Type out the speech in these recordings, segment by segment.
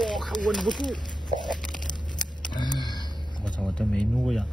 哇，还稳不住。我操，我都没录呀，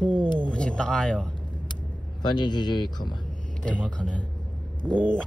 哦不去打呀，放进去就一口嘛。怎么可能？哇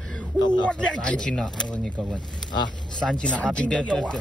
哇！三斤了，我问你个问，啊，三斤了，三阿斌哥哥哥，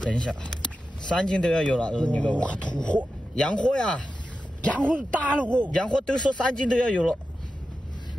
等一下，三斤都要有了，我问你个哇，问，土货，洋货呀，洋货大了哦。洋货都说三斤都要有了，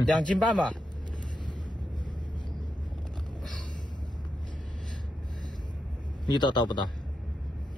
两斤半吧。力道大不大？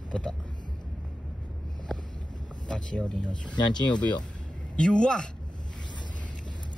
不大，八七幺零幺七两斤有没有？有啊，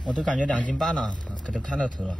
我都感觉两斤半了，可都看到头了。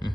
嗯，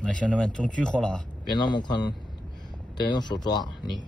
来，兄弟们，中巨货了啊！别那么宽，得用手抓你。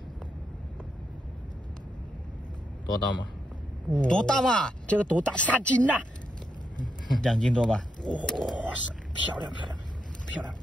多大吗？多大嘛？这个多大？三斤呐！两斤多吧？哇塞，漂亮漂亮漂亮！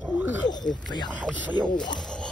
哇，好肥啊，好肥哦！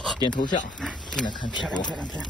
哇，点头像，进来看。漂亮漂亮漂亮！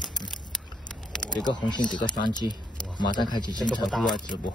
给个红心，给个双击，马上开启现场户外直播。